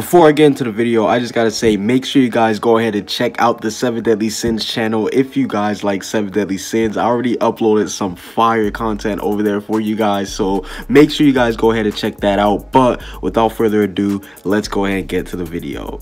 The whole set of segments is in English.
Before I get into the video, I just gotta say, make sure you guys go ahead and check out the 7 Deadly Sins channel if you guys like 7 Deadly Sins. I already uploaded some fire content over there for you guys, so make sure you guys go ahead and check that out. But without further ado, let's go ahead and get to the video.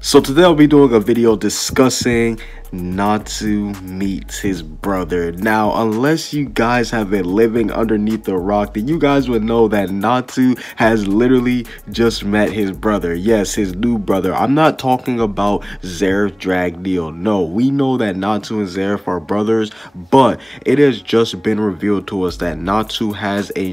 So today I'll be doing a video discussing Natsu meets his brother. Now, unless you guys have been living underneath a rock, then you guys would know that Natsu has literally just met his brother. Yes, his new brother. I'm not talking about Zeref Dragneel. No, we know that Natsu and Zeref are brothers, but it has just been revealed to us that Natsu has a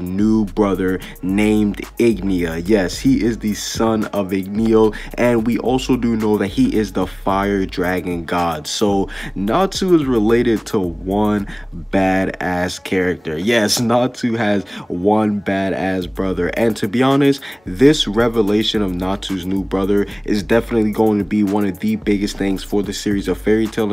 new brother named Ignia. Yes, he is the son of Igneel, and we also do know that he is the fire dragon god. So so Natsu is related to one badass character. Yes, Natsu has one badass brother. And to be honest, this revelation of Natsu's new brother is definitely going to be one of the biggest things for the series of Fairy Tail.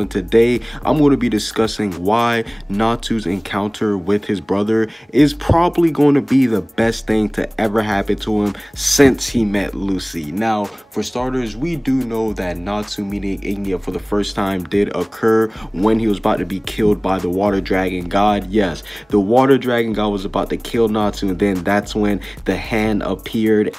And today, I'm going to be discussing why Natsu's encounter with his brother is probably going to be the best thing to ever happen to him since he met Lucy. Now, for starters, we do know that Natsu meeting Ignia for the first time did occur when he was about to be killed by the water dragon god. Yes, the water dragon god was about to kill Natsu and then that's when the hand appeared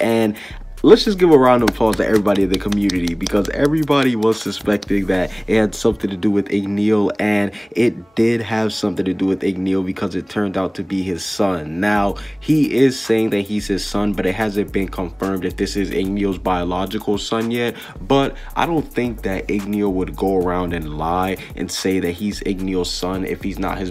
and let's just give a round of applause to everybody in the community because everybody was suspecting that it had something to do with Igneel and it did have something to do with Igneel because it turned out to be his son. Now, he is saying that he's his son, but it hasn't been confirmed if this is Igneel's biological son yet, but I don't think that Igneel would go around and lie and say that he's Igneel's son if he's not his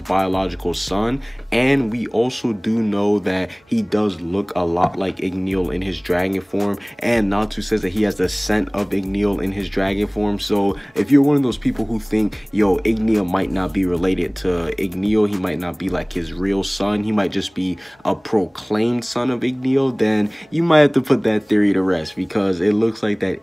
biological son. And we also do know that he does look a lot like Igneel in his dragon form and Natsu says that he has the scent of Igneel in his dragon form. So if you're one of those people who think, yo, Igneel might not be related to Igneel, he might not be like his real son, he might just be a proclaimed son of Igneel, then you might have to put that theory to rest because it looks like that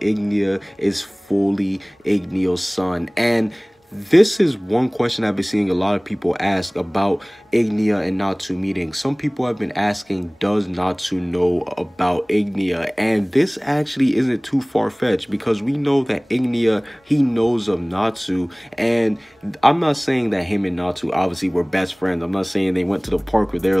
Ignia is fully Igneel's son. And this is one question I've been seeing a lot of people ask about Ignia and Natsu meeting. Some people have been asking, does Natsu know about Ignia? And this actually isn't too far-fetched because we know that Ignia, he knows of Natsu. And I'm not saying that him and Natsu obviously were best friends. I'm not saying they went to the park with their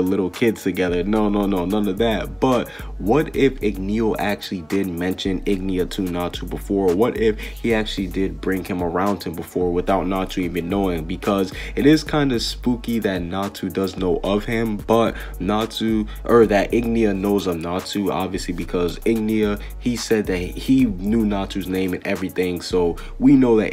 little kids together. No, no, no, none of that. But what if Igneel actually did mention Ignia to Natsu before? What if he actually did bring him around him before without Natsu even knowing because it is kind of spooky that Natsu does know of him, but Natsu or that Ignia knows of Natsu obviously because Ignia he said that he knew Natsu's name and everything, so we know that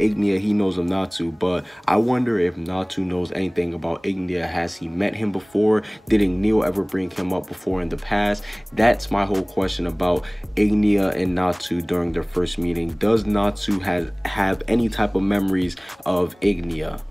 Ignia he knows of Natsu, but I wonder if Natsu knows anything about Ignia. Has he met him before? Did Igneel ever bring him up before in the past? That's my whole question about Ignia and Natsu during their first meeting. Does Natsu has have any type of memories of Ignia.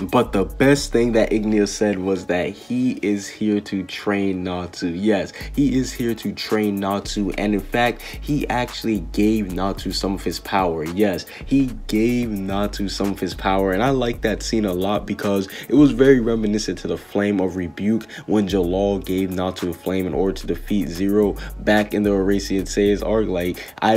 But the best thing that Ignia said was that he is here to train Natsu. Yes, he is here to train Natsu. And in fact, he actually gave Natsu some of his power. Yes, he gave Natsu some of his power. And I like that scene a lot because it was very reminiscent to the Flame of Rebuke when Jellal gave Natsu a flame in order to defeat Zero back in the Oración Seis arc. Like, I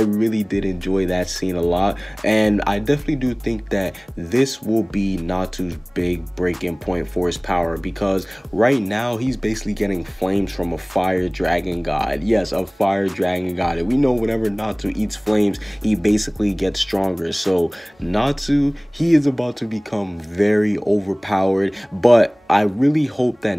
really did enjoy that scene a lot. And I definitely do think that this will be Natsu's big breaking point for his power because right now he's basically getting flames from a fire dragon god. Yes, a fire dragon god. And we know whenever Natsu eats flames, he basically gets stronger. So Natsu, he is about to become very overpowered, but I really hope that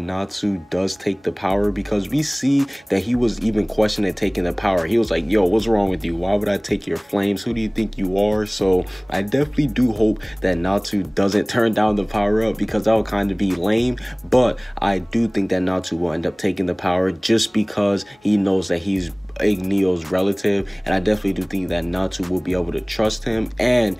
Natsu does take the power because we see that he was even questioning taking the power. He was like, yo, what's wrong with you? Why would I take your flames? Who do you think you are? So I definitely do hope that Natsu doesn't turn down the power up because that would kind of be lame. But I do think that Natsu will end up taking the power just because he knows that he's Igneel's relative, and I definitely do think that Natsu will be able to trust him. And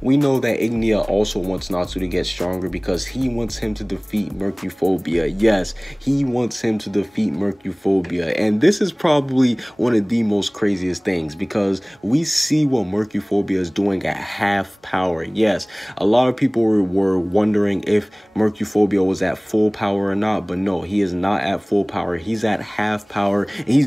we know that Igneel also wants Natsu to get stronger because he wants him to defeat Mercuphobia. Yes, he wants him to defeat Mercuphobia. And this is probably one of the most craziest things because we see what Mercuphobia is doing at half power. Yes, a lot of people were, were wondering if Mercuphobia was at full power or not, but no, he is not at full power. He's at half power and he's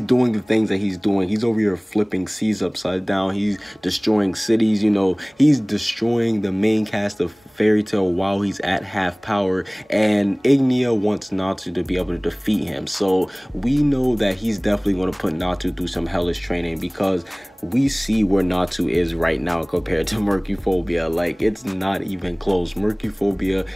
doing the things that he's doing destroying. He's over here flipping seas upside down. He's destroying cities. You know, he's destroying the main cast of Fairy Tail while he's at half power. And Ignia wants Natsu to be able to defeat him. So we know that he's definitely going to put Natsu through some hellish training because we see where Natsu is right now compared to Mercuphobia. Like, it's not even close. Mercuphobia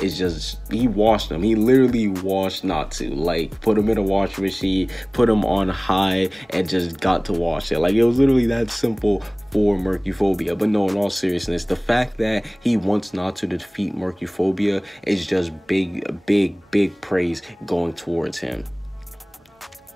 is just, he washed him. He literally washed Natsu. Like, put him in a washing machine, put him on high, and just got to wash it. Like, it was literally that simple for Mercuphobia. But no, in all seriousness, the fact that he wants Natsu to defeat Mercuphobia is just big, big, big praise going towards him.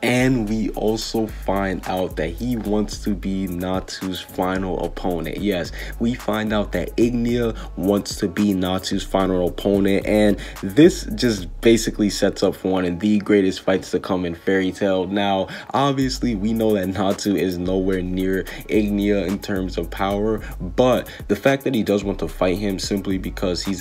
And we also find out that he wants to be Natsu's final opponent. Yes, we find out that Ignia wants to be Natsu's final opponent. And this just basically sets up for one of the greatest fights to come in Fairy Tail. Now, obviously, we know that Natsu is nowhere near Ignia in terms of power. But the fact that he does want to fight him simply because he's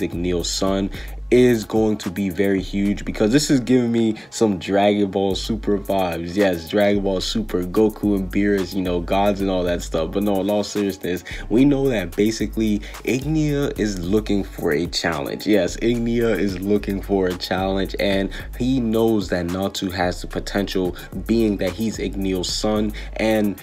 Ignia's son is going to be very huge because this is giving me some Dragon Ball Super vibes. Yes, Dragon Ball Super, Goku and Beerus, you know, gods and all that stuff. But no, in all seriousness, we know that basically Ignia is looking for a challenge. Yes, Ignia is looking for a challenge and he knows that Natsu has the potential being that he's Ignia's son and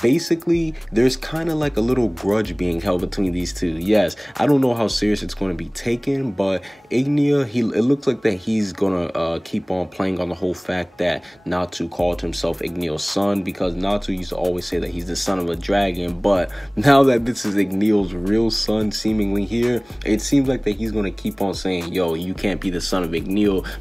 basically there's kind of like a little grudge being held between these two. Yes i don't know how serious it's going to be taken but ignia he it looks like that he's gonna uh, keep on playing on the whole fact that natsu called himself ignia's son because natsu used to always say that he's the son of a dragon but now that this is ignia's real son seemingly here it seems like that he's gonna keep on saying yo you can't be the son of ignia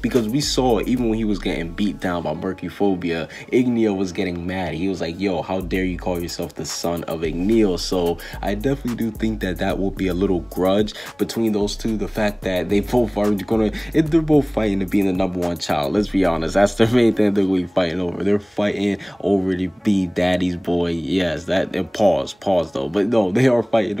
because we saw even when he was getting beat down by mercuphobia ignia was getting mad. He was like yo how dare you call yourself the son of Ignia. So I definitely do think that that will be a little grudge between those two. The fact that they both are gonna, if they're both fighting to be the number one child. Let's be honest, that's the main thing they're to be fighting over. They're fighting over to be daddy's boy. Yes, that and pause, pause though. But no, they are fighting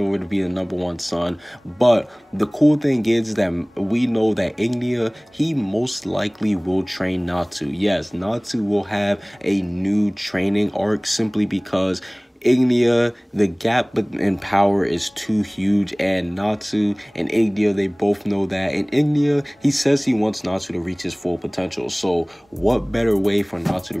over to be the number one son. But the cool thing is that we know that Ignia, he most likely will train Natsu. Yes, Natsu will have a new training arc simply because because Ignia, the gap in power is too huge, and Natsu and Ignia, they both know that. And Ignia, he says he wants Natsu to reach his full potential. So, what better way for Natsu to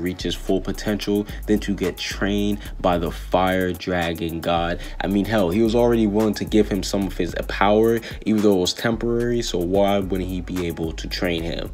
reach his full potential than to get trained by the fire dragon god? I mean, hell, he was already willing to give him some of his power, even though it was temporary. So, why wouldn't he be able to train him?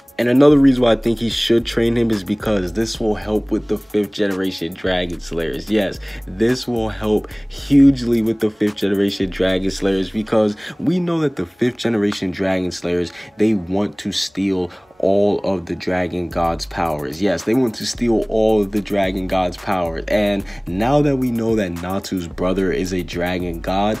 And another reason why I think he should train him is because this will help with the fifth generation Dragon Slayers. Yes, this will help hugely with the fifth generation Dragon Slayers because we know that the fifth generation Dragon Slayers, they want to steal all of the dragon god's powers. Yes, they want to steal all of the dragon god's powers. And now that we know that Natsu's brother is a dragon god,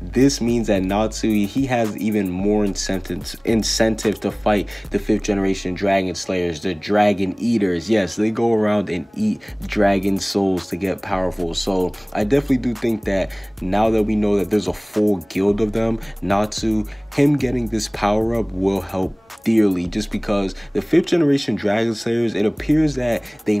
this means that Natsu he has even more incentive incentive to fight the fifth generation dragon slayers, the dragon eaters. Yes, they go around and eat dragon souls to get powerful. So I definitely do think that now that we know that there's a full guild of them, Natsu, him getting this power up will help dearly just because the fifth generation dragon slayers it appears that they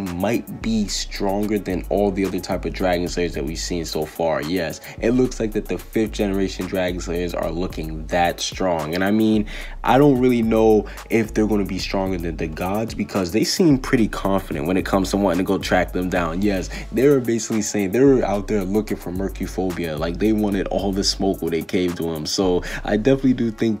might be stronger than all the other type of dragon slayers that we've seen so far. Yes it looks like that the fifth generation dragon slayers are looking that strong. And i mean i don't really know if they're going to be stronger than the gods because they seem pretty confident when it comes to wanting to go track them down. Yes they were basically saying they were out there looking for mercuphobia like they wanted all the smoke when they came to him so i definitely do think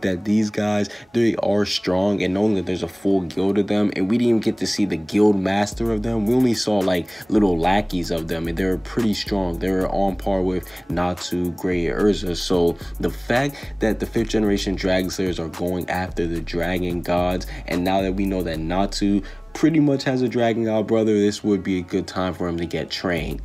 that these guys they are strong and knowing that there's a full guild of them and we didn't even get to see the guild master of them. We only saw like little lackeys of them and they're pretty strong. They're on par with natsu gray Erza. So the fact that the fifth generation dragon slayers are going after the dragon gods and now that we know that natsu pretty much has a dragon god brother this would be a good time for him to get trained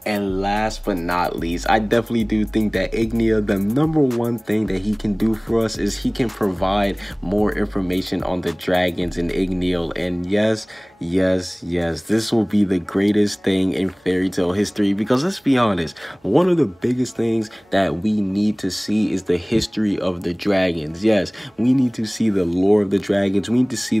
and last but not least, I definitely do think that Ignia, the number one thing that he can do for us is he can provide more information on the dragons in Ignia. And yes, yes, yes, this will be the greatest thing in Fairy Tail history because let's be honest, one of the biggest things that we need to see is the history of the dragons. Yes, we need to see the lore of the dragons. We need to see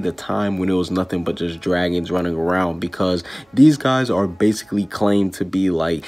the time when it was nothing but just dragons running around because these guys are basically claimed to be like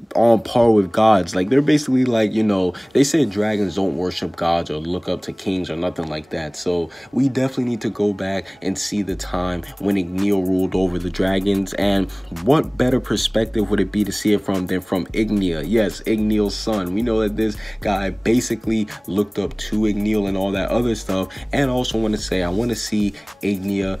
on par with gods. Like they're basically like, you know, they say dragons don't worship gods or look up to kings or nothing like that. So we definitely need to go back and see the time when Igneel ruled over the dragons. And what better perspective would it be to see it from than from Ignia? Yes, Igneel's son. We know that this guy basically looked up to Igneel and all that other stuff. And also want to say I want to see Ignia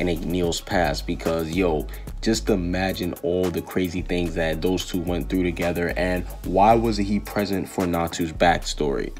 and Igneel's past because yo, just imagine all the crazy things that those two went through together and why wasn't he present for Natsu's backstory?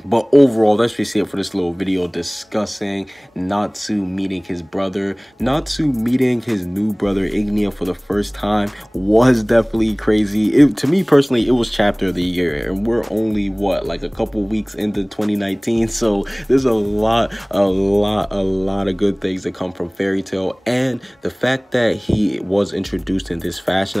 But overall, that's basically it for this little video discussing Natsu meeting his brother. Natsu meeting his new brother Ignia for the first time was definitely crazy. It, to me personally, it was chapter of the year. And we're only, what, like a couple weeks into 2019. So there's a lot, a lot, a lot of good things that come from Fairy Tail. And the fact that he was introduced in this fashion,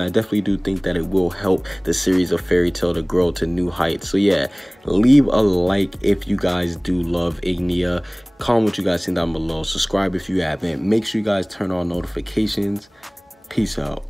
I definitely do think that it will help the series of Fairy Tail to grow to new heights. So yeah, leave a like like if you guys do love Ignia. Comment what you guys think down below. Subscribe if you haven't. Make sure you guys turn on notifications. Peace out.